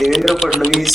देवेंद्र फडणवीस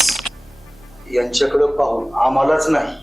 यांच्याकडं पाहून आम्हालाच नाही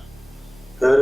तर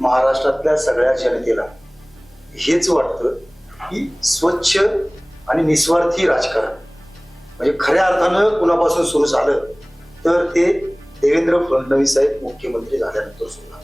महाराष्ट्रातल्या सगळ्या जनतेला हेच वाटतं की स्वच्छ आणि निस्वार्थी राजकारण म्हणजे खऱ्या अर्थानं कुणापासून सुरू झालं तर ते देवेंद्र फडणवीस साहेब मुख्यमंत्री झाल्यानंतर सुरू झालं.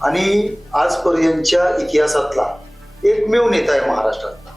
आणि आजपर्यंतच्या इतिहासातला एकमेव नेता आहे महाराष्ट्रातला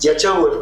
ज्याच्यावर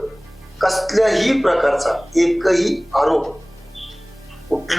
कसल्याही प्रकारचा एकही आरोप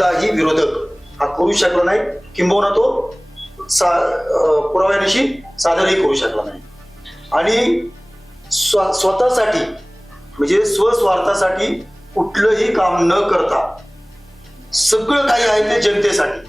कुठलाही विरोधक. हा करू शकला नाही किंबहुना तो सा पुराव्यानिशी सादरही करू शकला नाही. आणि स्व स्वतःसाठी म्हणजे स्वस्वार्थासाठी कुठलंही काम न करता सगळं काही आहे ते जनतेसाठी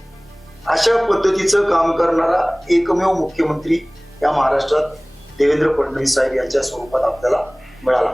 अशा पद्धतीचं काम करणारा एकमेव मुख्यमंत्री या महाराष्ट्रात देवेंद्र फडणवीस साहेब यांच्या स्वरूपात आपल्याला मिळाला.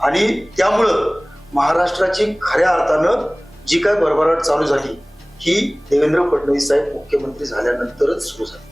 आणि त्यामुळं महाराष्ट्राची खऱ्या अर्थानं जी काय भरभराट चालू झाली ही देवेंद्र फडणवीस साहेब मुख्यमंत्री झाल्यानंतरच सुरू झाली.